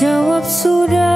Jawab sudah.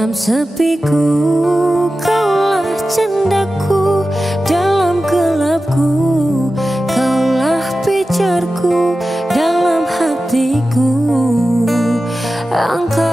Dalam sepiku kaulah cendaku Dalam gelapku kaulah pijarku Dalam hatiku. Engkau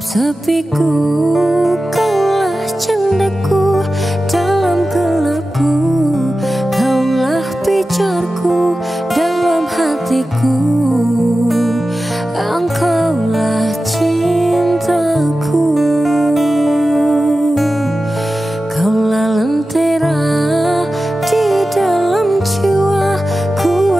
dalam sepiku.